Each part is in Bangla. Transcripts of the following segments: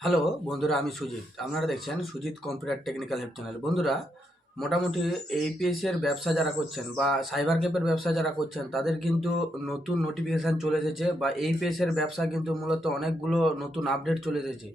হ্যালো, বন্ধুরা, আমি সুজিত। আপনারা দেখছেন Sujit computer technical help channel. বন্ধুরা, মোটামুটি এইপিএস এর ব্যবসা যারা করছেন বা সাইবার ক্যাপের ব্যবসা যারা করছেন, তাদের কিন্তু নতুন নোটিফিকেশান চলে এসেছে বা এইপিএস এর ব্যবসা কিন্তু মূলত অনেকগুলো নতুন আপডেট চলে এসেছে।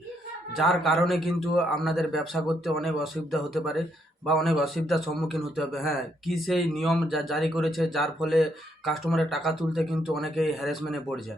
যার কারণে কিন্তু আপনাদের ব্যবসা করতে অনেক অসুবিধা হতে পারে বা অনেক অসুবিধার সম্মুখীন হতে হবে। হ্যাঁ কি সেই নিয়ম যা জারি করেছে, যার ফলে কাস্টমারের টাকা তুলতে কিন্তু অনেকেই হ্যারাসমেন্টে পড়ছেন।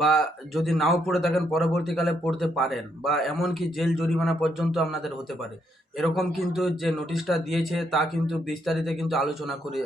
বা যদি নাও পড়ে থাকেন, পরবর্তীকালে পড়তে পারেন বা এমনকি জেল জরিমানা পর্যন্ত আপনাদের হতে পারে। এরকম কিন্তু যে নোটিশটা দিয়েছে, তা কিন্তু বিস্তারিত কিন্তু আলোচনা করে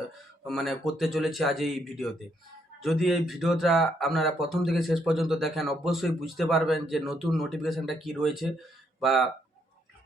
মানে করতে চলেছে আজ এই ভিডিওতে। যদি এই ভিডিওটা আপনারা প্রথম থেকে শেষ পর্যন্ত দেখেন, অবশ্যই বুঝতে পারবেন যে নতুন নোটিফিকেশানটা কি রয়েছে বা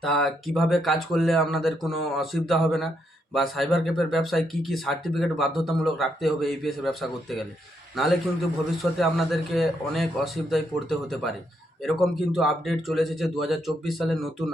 তা কীভাবে কাজ করলে আপনাদের কোনো অসুবিধা হবে না বা সাইবার ক্যাফের ব্যবসায় কি কি সার্টিফিকেট বাধ্যতামূলক রাখতে হবে এর ব্যবসা করতে গেলে। নাহলে কিন্তু ভবিষ্যতে আপনাদেরকে অনেক অসুবিধায় পড়তে হতে পারে। এরকম কিন্তু আপডেট চলে এসেছে দু হাজার চব্বিশ সালের নতুন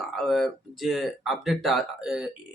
যে আপডেটটা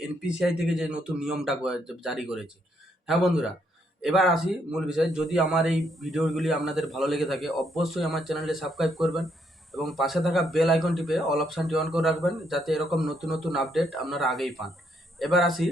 এনপিসিআই থেকে যে নতুন নিয়মটা জারি করেছে। হ্যাঁ বন্ধুরা, এবার আসি মূল বিষয়। যদি আমার এই ভিডিওগুলি আপনাদের ভালো লেগে থাকে, অবশ্যই আমার চ্যানেলটি সাবস্ক্রাইব করবেন এবং পাশে থাকা বেল আইকন টিপে অল অপশানটি অন করে রাখবেন, যাতে এরকম নতুন নতুন আপডেট আপনারা আগেই পান। এবার আসি,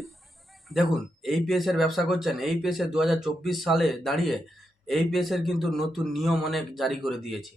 দেখুন এইপিএস এর ব্যবসা করছেন। এইপিএস এর দু সালে দাঁড়িয়ে এইপিএস এর কিন্তু নতুন নিয়ম অনেক জারি করে দিয়েছে।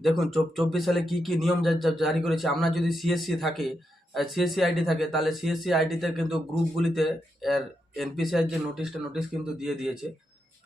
দেখুন চব্বিশ সালে কি কি নিয়ম জারি করেছে? আপনার যদি সিএসসি থাকে সিএসসি আইডি থাকে, তাহলে সিএসসি আইডিতে কিন্তু গ্রুপগুলিতে এর এনপিসিআই যে নোটিশটা নোটিশ কিন্তু দিয়ে দিয়েছে।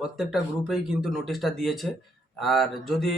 প্রত্যেকটা গ্রুপেই কিন্তু নোটিশটা দিয়েছে। আর যদি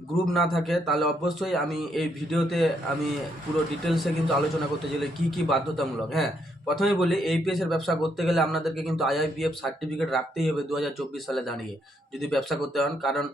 গ্রুপ না থাকে, তাহলে অবশ্যই আমি এই ভিডিওতে আমি পুরো ডিটেলসে কিন্তু আলোচনা করতে চাইলে কি কি বাধ্যতামূলক? হ্যাঁ প্রথমে বলি এইপিএস এর ব্যবসা করতে গেলে আপনাদেরকে কিন্তু আইআইপিএফ সার্টিফিকেট রাখতেই হবে দু হাজার চব্বিশ সালে দাঁড়িয়ে, যদি ব্যবসা করতে হন। কারণ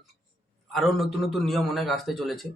আরও নতুন নতুন নিয়ম অনেক আসতে চলেছে।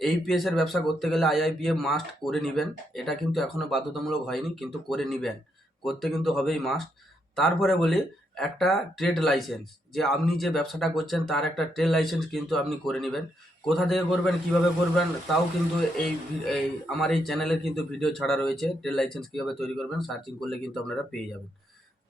এইপিএস এর ব্যবসা করতে গেলে আইআইপিএফ মাস্ট করে নেবেন। এটা কিন্তু এখনও বাধ্যতামূলক হয়নি, কিন্তু করে নেবেন। করতে কিন্তু হবেই মাস্ট তারপরে বলি, একটা ট্রেড লাইসেন্স যে আপনি যে ব্যবসাটা করছেন, তার একটা ট্রেড লাইসেন্স কিন্তু আপনি করে নেবেন। কোথা থেকে করবেন, কীভাবে করবেন, তাও কিন্তু এই এই আমার এই চ্যানেলের কিন্তু ভিডিও ছাড়া রয়েছে। ট্রেড লাইসেন্স কীভাবে তৈরি করবেন সার্চিং করলে কিন্তু আপনারা পেয়ে যাবেন।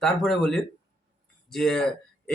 তারপরে বলি যে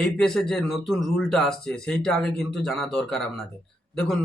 এইপিএস এর যে নতুন রুলটা আসছে, সেইটা আগে কিন্তু জানা দরকার আপনাদের। দেখুন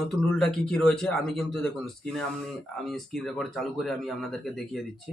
নতুন রুলটা কি কি রয়েছে, আমি কিন্তু দেখুন স্ক্রিনে আমি আমি স্ক্রিন রেকর্ড চালু করে আমি আপনাদেরকে দেখিয়ে দিচ্ছি।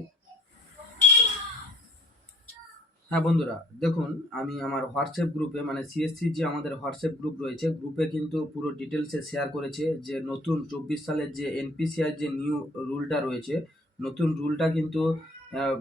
হ্যাঁ বন্ধুরা, দেখুন, আমি আমার হোয়াটসঅ্যাপ গ্রুপে মানে সিএসসি যে আমাদের হোয়াটসঅ্যাপ গ্রুপ রয়েছে, গ্রুপে কিন্তু পুরো ডিটেলসে শেয়ার করেছে যে নতুন চব্বিশ সালের যে এনপিসিআর যে নিউ রুলটা রয়েছে, নতুন রুলটা কিন্তু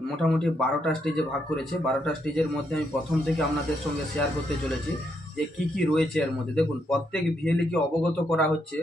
মোটামুটি বারোটা স্টেজে ভাগ করেছে। বারোটা স্টেজের মধ্যে আমি প্রথম থেকে আপনাদের সঙ্গে শেয়ার করতে চলেছি যে কি কি রয়েছে এর মধ্যে। দেখুন, প্রত্যেক ভিএলিকে অবগত করা হচ্ছে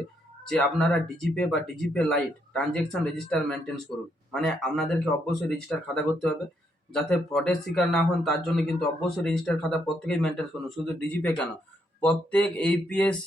যে আপনারা ডিজিপে বা DigiPay lite transaction register maintenance করুন। মানে আপনাদেরকে অবশ্যই রেজিস্টার খাতা করতে হবে। যাতে ফ্রডের শিকার না হন, তার জন্য কিন্তু অবশ্যই রেজিস্টার খাতা প্রত্যেকেই মেনটেন করুন। শুধু ডিজিপে কেন? প্রত্যেক এইপিএস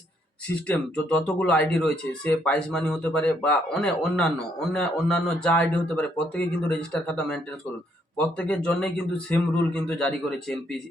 সিস্টেম যতগুলো আইডি রয়েছে, সে পাইস মানি হতে পারে বা অনেক অন্যান্য অন্য অন্যান্য যা আইডি হতে পারে, প্রত্যেকেই কিন্তু রেজিস্টার খাতা মেনটেন করুন। প্রত্যেকের জন্যই কিন্তু সেম রুল কিন্তু জারি করেছে এনপিসি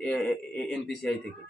এনপিসিআই থেকে।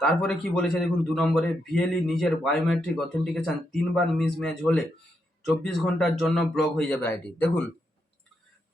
তারপরে কি বলেছে দেখুন, দু নম্বরে ভিএলই নিজের বায়োমেট্রিক অথেন্টিকেশন তিনবার মিসম্যাচ হলে চব্বিশ ঘণ্টার জন্য ব্লক হয়ে যাবে আইডি দেখুন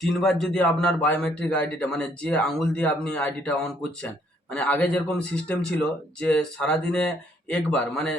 তিনবার যদি আপনার বায়োমেট্রিক আইডিটা মানে যে আঙুল দিয়ে আপনি আইডিটা অন করছেন মানে আগে যেরকম সিস্টেম ছিল যে সারাদিনে একবার মানে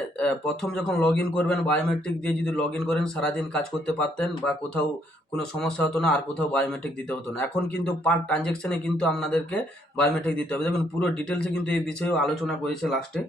প্রথম যখন লগ ইন করবেন বায়োমেট্রিক দিয়ে যদি লগ ইন করেন, সারাদিন কাজ করতে পারতেন বা কোথাও কোনো সমস্যা হতো না, আর কোথাও বায়োমেট্রিক দিতে হতো না। এখন কিন্তু পার ট্রানজ্যাকশনে কিন্তু আপনাদেরকে বায়োমেট্রিক দিতে হবে। দেখুন, পুরো ডিটেলসে কিন্তু এই বিষয়েও আলোচনা করেছে লাস্টে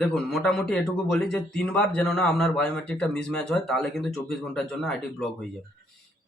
দেখুন, মোটামুটি এটুকু বলি যে, তিনবার যেন না আপনার বায়োমেট্রিকটা মিসম্যাচ হয়, তাহলে কিন্তু চব্বিশ ঘণ্টার জন্য আইডি ব্লক হয়ে যাবে।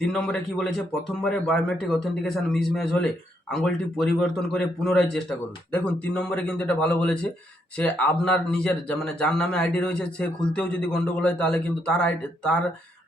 তিন নম্বরে কি বলেছে? প্রথমবারে বায়োমেট্রিক অথেন্টিকেশন মিসম্যাচ হলে আঙুলটি পরিবর্তন করে পুনরায় চেষ্টা করুন। দেখুন, তিন নম্বরে কিন্তু এটা ভালো বলেছে। সে আপনার নিজের মানে যার নামে আইডি রয়েছে, সে খুলতেও যদি গন্ডগোল হয়, তাহলে কিন্তু তার আইডি তার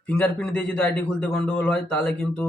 ফিঙ্গারপ্রিন্ট দিয়ে যদি আইডি খুলতে গন্ডগোল হয়, তাহলে কিন্তু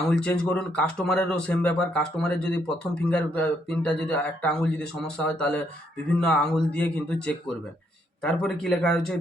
আঙুল চেঞ্জ করুন। কাস্টমারেরও সেম ব্যাপার। কাস্টমারের যদি প্রথম ফিঙ্গার প্রিন্টটা যদি একটা আঙুল যদি সমস্যা হয়, তাহলে বিভিন্ন আঙুল দিয়ে কিন্তু চেক করবেন। তারপরে কি লেখা হয়েছে?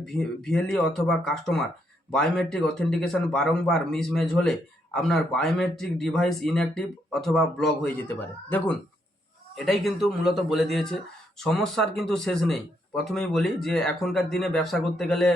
ভিএলই অথবা কাস্টমার বায়োমেট্রিক অথেন্টিকেশন বারংবার মিসম্যাচ হলে আপনার বায়োমেট্রিক ডিভাইস ইনঅ্যাক্টিভ অথবা ব্লক হয়ে যেতে পারে। দেখুন, এটাই কিন্তু মূলত বলে দিয়েছে। সমস্যার কিন্তু শেষ নেই। প্রথমেই বলি যে, এখনকার দিনে ব্যবসা করতে গেলে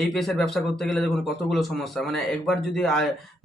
এই পেশার ব্যবসা করতে গেলে দেখুন কতগুলো সমস্যা। মানে একবার যদি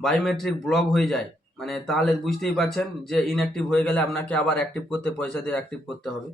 বায়োমেট্রিক ব্লক হয়ে যায় মানে তাহলে বুঝতেই পারছেন যে ইনঅ্যাক্টিভ হয়ে গেলে আপনাকে আবার অ্যাক্টিভ করতে, পয়সা দিয়ে অ্যাক্টিভ করতে হবে।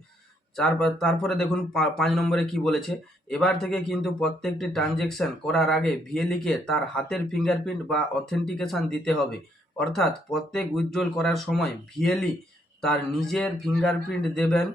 চারবার তারপরে দেখুন পাঁচ নম্বরে কি বলেছে? এবার থেকে কিন্তু প্রত্যেকটি ট্রানজেকশন করার আগে ভিএলিকে তার হাতের ফিঙ্গারপ্রিন্ট বা অথেন্টিকেশান দিতে হবে। অর্থাৎ প্রত্যেক উইথড্রল করার সময় ভিএলই তার নিজের ফিঙ্গারপ্রিন্ট দেবেন,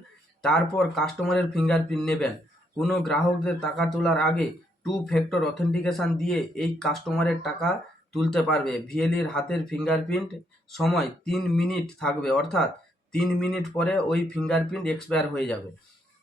তারপর কাস্টমারের ফিঙ্গারপ্রিন্ট নেবেন। কোনো গ্রাহকদের টাকা তোলার আগে টু ফ্যাক্টর অথেন্টিকেশান দিয়ে এই কাস্টমারের টাকা তুলতে পারবে। ভিএলির হাতের ফিঙ্গারপ্রিন্ট সময় তিন মিনিট থাকবে, অর্থাৎ তিন মিনিট পরে ওই ফিঙ্গারপ্রিন্ট এক্সপায়ার হয়ে যাবে।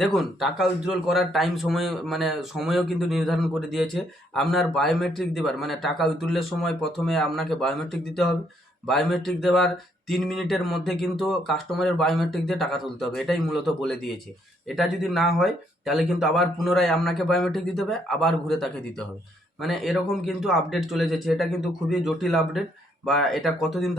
দেখুন, টাকা উইথড্রল করার টাইম সময় মানে সময়ও কিন্তু নির্ধারণ করে দিয়েছে। আপনার বায়োমেট্রিক দেবার মানে টাকা উইথড্রলের সময় প্রথমে আপনাকে বায়োমেট্রিক দিতে হবে। বায়োমেট্রিক দেওয়ার তিন মিনিটের মধ্যে কিন্তু কাস্টমারের বায়োমেট্রিক দিয়ে টাকা তুলতে হবে, এটাই মূলত বলে দিয়েছে। এটা যদি না হয়, তাহলে কিন্তু আবার পুনরায় আপনাকে বায়োমেট্রিক দিতে হবে, আবার ঘুরে তাকে দিতে হবে। মানে এরকম কিন্তু আপডেট চলে যাচ্ছে, এটা কিন্তু খুবই জটিল আপডেট বা এটা কতদিন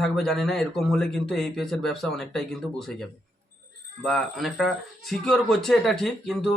থাকবে জানি না, এরকম হলে কিন্তু এই পেজের ব্যবসা অনেকটাই কিন্তু বসে যাবে। বা অনেকটা সিকিওর করছে এটা ঠিক, কিন্তু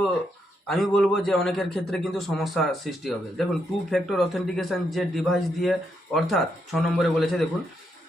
আমি বলব যে অনেকের ক্ষেত্রে কিন্তু সমস্যা সৃষ্টি হবে। দেখুন টু ফ্যাক্টর অথেন্টিকেশান যে ডিভাইস দিয়ে, অর্থাৎ ছ নম্বরে বলেছে, দেখুন,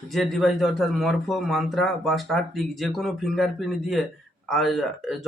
যে ডিভাইস দিয়ে, অর্থাৎ মরফো, মান্ত্রা বা স্টারটিক যে কোনো ফিঙ্গারপ্রিন্ট দিয়ে, আর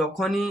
যখনই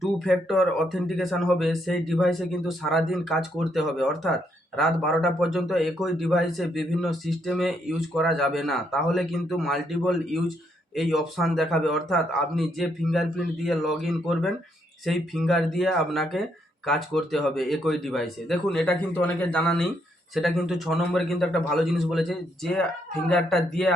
টু ফ্যাক্টর অথেন্টিকেশান হবে, সেই ডিভাইসে কিন্তু সারাদিন কাজ করতে হবে। অর্থাৎ রাত বারোটা পর্যন্ত একই ডিভাইসে বিভিন্ন সিস্টেমে ইউজ করা যাবে না। তাহলে কিন্তু মাল্টিপল ইউজ এই অপশান দেখাবে। অর্থাৎ আপনি যে ফিঙ্গারপ্রিন্ট দিয়ে লগ করবেন, সেই ফিঙ্গার দিয়ে আপনাকে কাজ করতে হবে একই ডিভাইসে দেখুন, এটা কিন্তু অনেকে জানা নেই। সেটা কিন্তু ছ নম্বরে কিন্তু একটা ভালো জিনিস বলেছে। যে ফিঙ্গারটা দিয়ে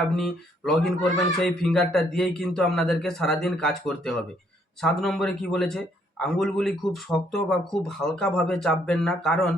আপনি লগ করবেন, সেই ফিঙ্গারটা দিয়েই কিন্তু আপনাদেরকে সারাদিন কাজ করতে হবে। সাত নম্বরে কি বলেছে? আঙ্গুলগুলি খুব শক্ত বা খুব হালকাভাবে চাপবেন না, কারণ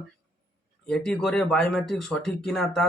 এটি করে বায়োমেট্রিক সঠিক কিনা তা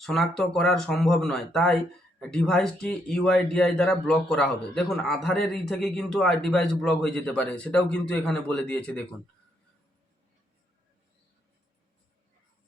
শনাক্ত করার সম্ভব নয়। তাই ডিভাইসটি ইউআইডিআই দ্বারা ব্লক করা হবে। দেখুন, আধারের ই থেকে কিন্তু আর ডিভাইস ব্লক হয়ে যেতে পারে, সেটাও কিন্তু এখানে বলে দিয়েছে, দেখুন।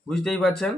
বুঝতেই পারছেন?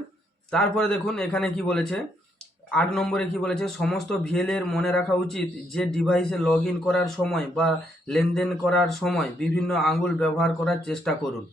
তারপরে দেখুন, এখানে কি বলেছে? আট নম্বরে কি বলেছে? সমস্ত ভিএলের মনে রাখা উচিত যে ডিভাইসে লগ করার সময় বা লেনদেন করার সময় বিভিন্ন আঙ্গুল ব্যবহার করার চেষ্টা করুন।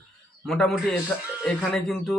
মোটামুটি এখানে কিন্তু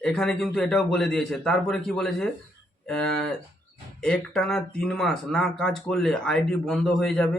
এখানে কিন্তু এটাও বলে দিয়েছে। তারপরে কি বলেছে? একটানা তিন মাস না কাজ করলে আইডি বন্ধ হয়ে যাবে।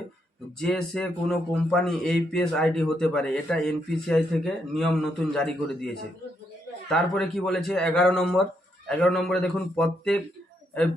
যে সে কোনো কোম্পানি এইপিএস আইডি হতে পারে, এটা এনপিসিআই থেকে নিয়ম নতুন জারি করে দিয়েছে। তারপরে কি বলেছে? এগারো নম্বর। এগারো নম্বরে দেখুন, প্রত্যেক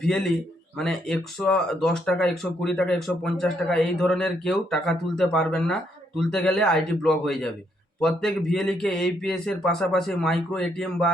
ভিএলই মানে একশো দশ টাকা, একশো কুড়ি টাকা, একশো পঞ্চাশ টাকা, এই ধরনের কেউ টাকা তুলতে পারবেন না। তুলতে গেলে আইডি ব্লক হয়ে যাবে। প্রত্যেক ভিএলিকে এইপিএস এর পাশাপাশি মাইক্রো এটিএম বা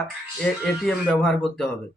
এটিএম ব্যবহার করতে হবে।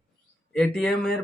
এটিএম এর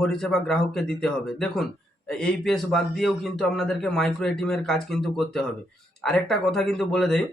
পরিষেবা গ্রাহককে দিতে হবে। দেখুন, এই এইপিএস বাদ দিয়েও কিন্তু আপনাদেরকে মাইক্রো এটিএম এর কাজ কিন্তু করতে হবে। আরেকটা কথা কিন্তু বলে দেই,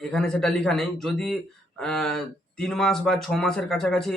এখানে সেটা লেখা নেই। যদি তিন মাস বা ছ মাসের কাছাকাছি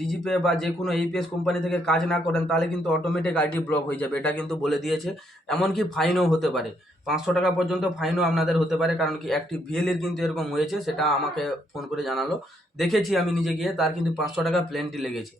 ডিজিপে বা যে কোনো এইপিএস কোম্পানি থেকে কাজ না করেন, তাহলে কিন্তু অটোমেটিক আইডি ব্লক হয়ে যাবে। এটা কিন্তু বলে দিয়েছে। এমনকি ফাইনও হতে পারে। পাঁচশো টাকা পর্যন্ত ফাইনও আপনাদের হতে পারে, কারণ কি একটি ভিএলের কিন্তু এরকম হয়েছে, সেটা আমাকে ফোন করে জানালো। দেখেছি আমি নিজে গিয়ে, তার কিন্তু পাঁচশো টাকা প্লেনটি লেগেছে।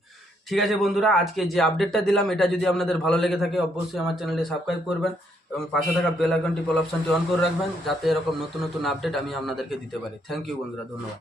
ঠিক আছে বন্ধুরা, আজকে যে আপডেটটা দিলাম, এটা যদি আপনাদের ভালো লেগে থাকে, অবশ্যই আমার চ্যানেলে সাবস্ক্রাইব করবেন এবং পাশে থাকা বেল আইকনটি অপশনটি অন করে রাখবেন, যাতে এরকম নতুন নতুন আপডেট আমি আপনাদেরকে দিতে পারি। থ্যাংক ইউ বন্ধুরা, ধন্যবাদ।